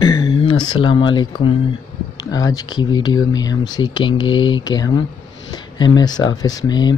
असलकुम आज की वीडियो में हम सीखेंगे कि हम एम एस ऑफ़िस में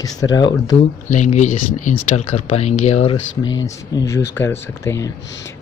किस तरह उर्दू लैंग्वेज इंस्टॉल कर पाएँगे और उसमें यूज़ कर सकते हैं,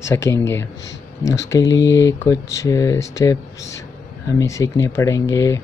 सकेंगे। उसके लिए कुछ स्टेप्स हमें सीखने पड़ेंगे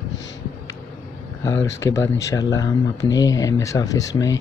और उसके बाद इंशाल्लाह हम अपने एम एस ऑफ़िस में,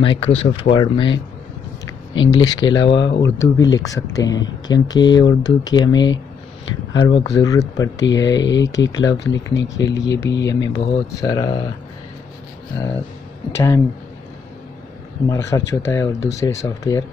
माइक्रोसॉफ्ट वर्ड में इंग्लिश के अलावा उर्दू भी लिख सकते हैं, क्योंकि उर्दू की हमें हर वक्त ज़रूरत पड़ती है। एक एक लफ्ज़ लिखने के लिए भी हमें बहुत सारा टाइम हमारा ख़र्च होता है और दूसरे सॉफ्टवेयर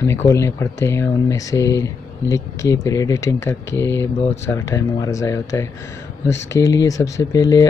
हमें खोलने पड़ते हैं। उनमें से लिख के, फिर एडिटिंग करके बहुत सारा टाइम हमारा ज़ाया होता है। उसके लिए सबसे पहले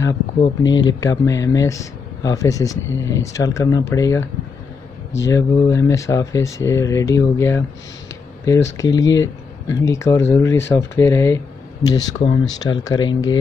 आपको अपने लैपटॉप में एम एस ऑफ़िस इंस्टॉल करना पड़ेगा। जब एम एस ऑफ़िस रेडी हो गया, फिर उसके लिए एक और ज़रूरी सॉफ्टवेयर है, जिसको हम इंस्टॉल करेंगे।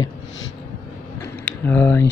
इन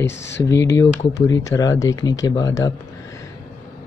इस वीडियो को पूरी तरह देखने के बाद आप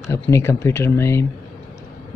अपने कंप्यूटर में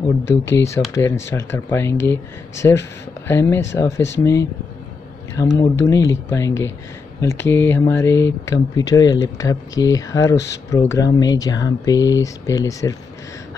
उर्दू के सॉफ्टवेयर इंस्टॉल कर पाएँगे। सिर्फ़ एम एस ऑफ़िस में हम उर्दू नहीं लिख पाएँगे। बल्कि हमारे कंप्यूटर या लैपटॉप के हर उस प्रोग्राम में जहाँ पे पहले सिर्फ़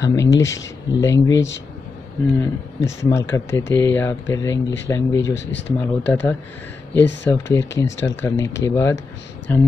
हम इंग्लिश लैंग्वेज हम्म, इस्तेमाल करते थे या फिर इंग्लिश लैंग्वेज इस्तेमाल होता था इस सॉफ्टवेयर के इंस्टॉल करने के बाद हम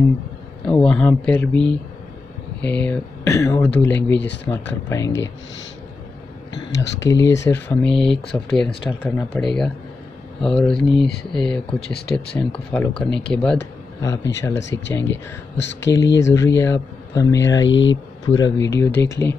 वहाँ पर भी उर्दू लैंग्वेज इस्तेमाल कर पाएँगे। उसके लिए सिर्फ़ हमें एक सॉफ्टवेयर इंस्टॉल करना पड़ेगा और उन्हीं कुछ स्टेप्स हैं उनको फॉलो करने के बाद आप इंशाल्लाह सीख जाएँगे। उसके लिए ज़रूरी है आप, मेरा ये पूरा वीडियो देख लें।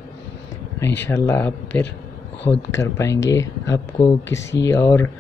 इंशाल्लाह आप फिर खुद कर पाएँगे। आपको किसी और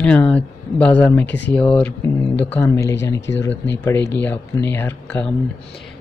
बाज़ार में किसी और दुकान में ले जाने की ज़रूरत नहीं पड़ेगी। आपने हर काम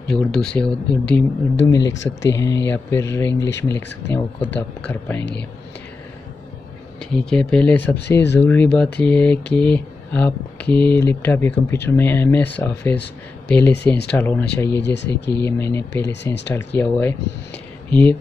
जो उर्दू से उर्दू उर्दू में लिख सकते हैं या फिर इंग्लिश में लिख सकते हैं, वो खुद आप कर पाएँगे। ठीक है, पहले सबसे ज़रूरी बात यह है कि आपके लैपटॉप या कंप्यूटर में एम एस ऑफ़िस पहले से इंस्टॉल होना चाहिए, जैसे कि ये मैंने पहले से इंस्टॉल किया हुआ है। ये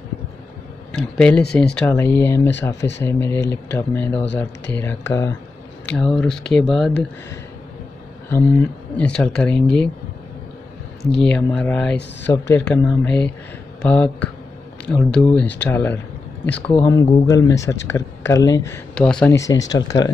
पहले से इंस्टॉल है, ये एम एस ऑफ़िस है मेरे लैपटॉप में 2013 का। और उसके बाद हम इंस्टॉल करेंगे। ये हमारा इस सॉफ्टवेयर का नाम है पाक उर्दू इंस्टॉलर। इसको हम गूगल में सर्च कर कर लें तो आसानी से इंस्टॉल कर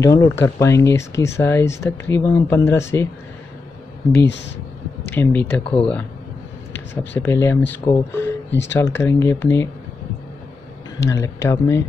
डाउनलोड कर पाएँगे। इसकी साइज़ तकरीबन पंद्रह से बीस एम तक होगा। सबसे पहले हम इसको इंस्टॉल करेंगे अपने लैपटॉप में।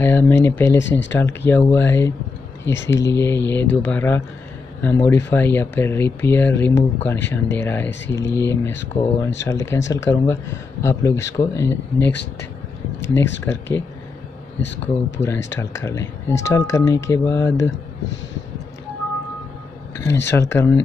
आया, मैंने पहले से इंस्टॉल किया हुआ है, इसीलिए ये दोबारा मॉडिफाई या फिर रिपेयर रिमूव का निशान दे रहा है। इसीलिए मैं इसको इंस्टॉल कैंसिल करूँगा। आप लोग इसको नेक्स्ट नेक्स्ट करके इसको पूरा इंस्टॉल कर लें। इंस्टॉल करने के बाद इंस्टॉल कर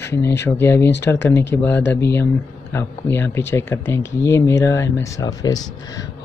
फिनिश हो गया। अभी इंस्टॉल करने के बाद अभी हम आपको यहाँ पे चेक करते हैं कि ये मेरा एम एस ऑफ़िस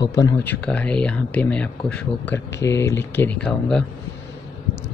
ओपन हो चुका है। यहाँ पे मैं आपको शो करके लिख के दिखाऊँगा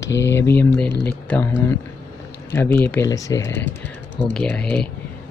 कि अभी हम लिखता हूँ। अभी ये पहले से है, हो गया है।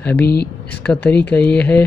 अभी इसका तरीका ये है,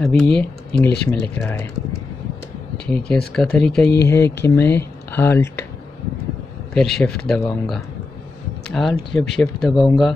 अभी ये इंग्लिश में लिख रहा है। ठीक है, इसका तरीका ये है कि मैं आल्ट फिर शिफ्ट दबाऊँगा। आल्ट जब शिफ्ट दबाऊँगा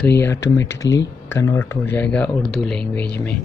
तो ये ऑटोमेटिकली कन्वर्ट हो जाएगा उर्दू लैंग्वेज में।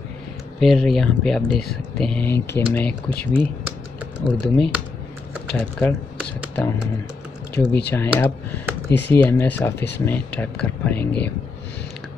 फिर यहाँ पे आप देख सकते हैं कि मैं कुछ भी उर्दू में टाइप कर सकता हूँ, जो भी चाहें आप। इसी एम एस ऑफ़िस में टाइप कर पाएँगे।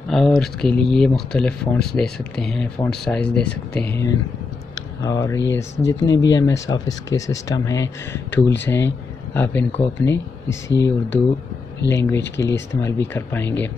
और उसके लिए मुख्तलिफ़ फ़ॉन्ट्स दे सकते हैं फ़ॉन्ट साइज़ दे सकते हैं। और ये जितने भी एम एस ऑफ़िस के सिस्टम हैं टूल्स हैं, आप इनको अपने इसी उर्दू लैंग्वेज के लिए इस्तेमाल भी कर पाएँगे।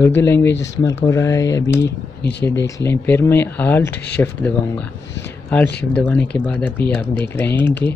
उर्दू लैंग्वेज इस्तेमाल कर रहा है, अभी नीचे देख लें, फिर मैं आल्ट शिफ्ट दबाऊँगा। आल्ट शिफ्ट दबाने के बाद अभी आप देख रहे हैं कि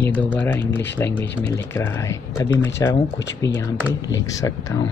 ये दोबारा इंग्लिश लैंग्वेज में लिख रहा है। अभी मैं चाहूँ कुछ भी यहाँ पे लिख सकता हूँ।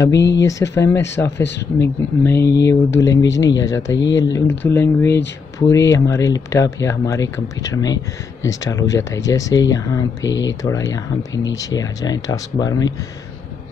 अभी ये सिर्फ़ एम एस ऑफ़िस में, में ये उर्दू लैंग्वेज नहीं आ जाता। ये उर्दू लैंग्वेज पूरे हमारे लैपटॉप या हमारे कंप्यूटर में इंस्टॉल हो जाता है। जैसे यहाँ पे थोड़ा यहाँ पे नीचे आ जाए टास्क बार में।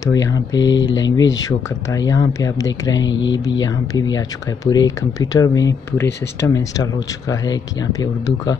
तो यहाँ पे लैंग्वेज शो करता है। यहाँ पे आप देख रहे हैं, ये भी यहाँ पे भी आ चुका है। पूरे कंप्यूटर में पूरे सिस्टम इंस्टॉल हो चुका है कि यहाँ पे उर्दू का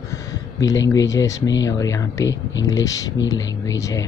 भी लैंग्वेज है इसमें और यहाँ पे इंग्लिश भी लैंग्वेज है।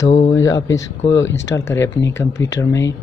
तो आप इसको इंस्टॉल करें अपने कंप्यूटर में।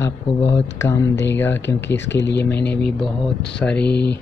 आपको बहुत काम देगा क्योंकि इसके लिए मैंने भी बहुत सारी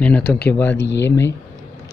मेहनतों के बाद ये मैं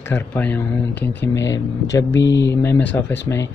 कर पाया हूँ, क्योंकि मैं, जब भी मैं एम ऑफ़िस में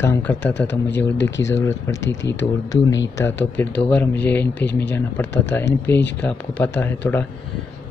काम करता था तो मुझे उर्दू की ज़रूरत पड़ती थी तो उर्दू नहीं था तो फिर दोबारा मुझे इन पेज में जाना पड़ता था। इन पेज का आपको पता है, थोड़ा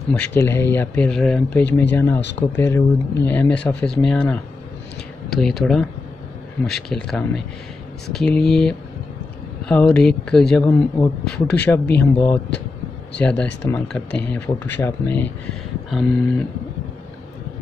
मुश्किल है, या फिर एम पेज में जाना, उसको फिर एम ऑफ़िस में आना तो ये थोड़ा मुश्किल काम है। इसके लिए, और एक, जब हम फ़ोटोशॉप भी हम बहुत ज़्यादा इस्तेमाल करते हैं। फ़ोटोशॉप में हम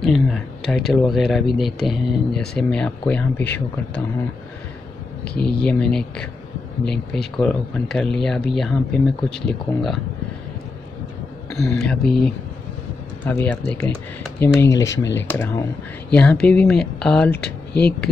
टाइटल वगैरह भी देते हैं। जैसे मैं आपको यहाँ पे शो करता हूँ कि ये मैंने एक ब्लैंक पेज को ओपन कर लिया। अभी यहाँ पे मैं कुछ लिखूँगा। अभी अभी आप देख रहे हैं। ये मैं इंग्लिश में लिख रहा हूँ। यहाँ पे भी मैं आल्ट एक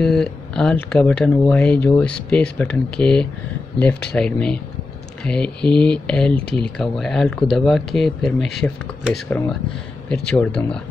आल्ट का बटन वो है जो स्पेस बटन के लेफ़्ट साइड में है। ए एल टी लिखा हुआ है। आल्ट को दबा के फिर मैं शिफ्ट को प्रेस करूँगा, फिर छोड़ दूँगा।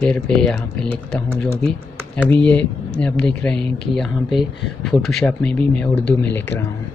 फिर पे यहाँ पे लिखता हूँ जो भी। अभी ये आप देख रहे हैं कि यहाँ पे फ़ोटोशॉप में भी मैं उर्दू में लिख रहा हूँ।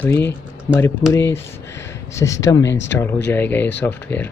तो ये हमारे पूरे सिस्टम में इंस्टॉल हो जाएगा ये सॉफ्टवेयर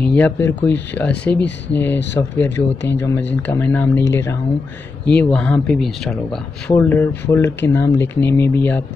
या फिर कोई ऐसे भी सॉफ्टवेयर जो होते हैं जो मैं जिनका मैं नाम नहीं ले रहा हूँ ये वहाँ पे भी इंस्टॉल होगा। फोल्डर फोल्डर के नाम लिखने में भी आप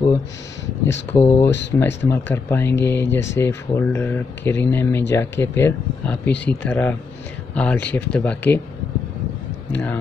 इसको इस्तेमाल कर पाएँगे। जैसे फोल्डर के रीनेम में जाके फिर आप इसी तरह आल शिफ्ट दबा के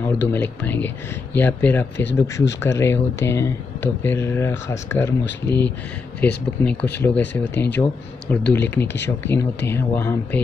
उर्दू में लिख पाएँगे। या फिर आप फेसबुक चूज़ कर रहे होते हैं तो फिर ख़ासकर मोस्टली फेसबुक में कुछ लोग ऐसे होते हैं जो उर्दू लिखने के शौकीन होते हैं। वहाँ पे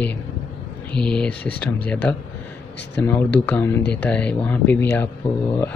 ये सिस्टम ज़्यादा इस्तेमाल, उर्दू काम देता है। वहाँ पे भी आप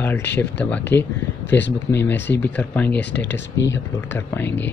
आल्ट शिफ्ट दबा के फेसबुक में मैसेज भी कर पाएँगे स्टेटस भी अपलोड कर पाएँगे।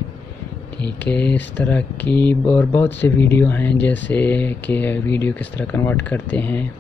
ठीक है, इस तरह की और बहुत से वीडियो हैं जैसे कि वीडियो किस तरह कन्वर्ट करते हैं।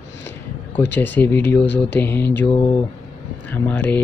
कुछ ऐसे वीडियोस होते हैं जो हमारे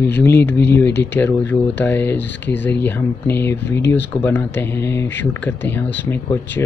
यूजली वीडियो एडिटर वो जो होता है, जिसके ज़रिए हम अपने वीडियोस को बनाते हैं, शूट करते हैं, उसमें कुछ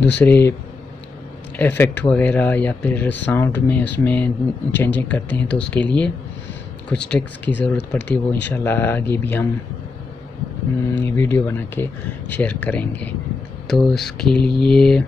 दूसरे इफ़ेक्ट वगैरह या फिर साउंड में उसमें चेंजिंग करते हैं तो उसके लिए कुछ ट्रिक्स की ज़रूरत पड़ती है, वो इंशाल्लाह आगे भी हम वीडियो बना के शेयर करेंगे। तो उसके लिए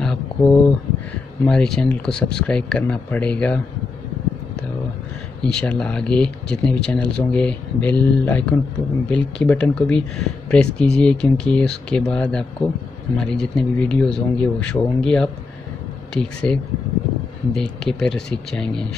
आपको हमारे चैनल को सब्सक्राइब करना पड़ेगा। तो इन आगे जितने भी चैनल्स होंगे बेल आइकन बेल की बटन को भी प्रेस कीजिए, क्योंकि उसके बाद आपको हमारे जितने भी वीडियोस होंगे, वो शो होंगी। आप ठीक से देख के पैर सीख जाएँगे इन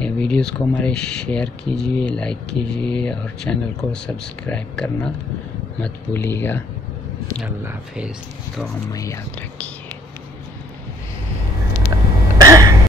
वीडियोस को हमारे शेयर कीजिए लाइक कीजिए और चैनल को सब्सक्राइब करना मत भूलिएगा। अल्लाह हाफिज़ तो हमें याद रखिए।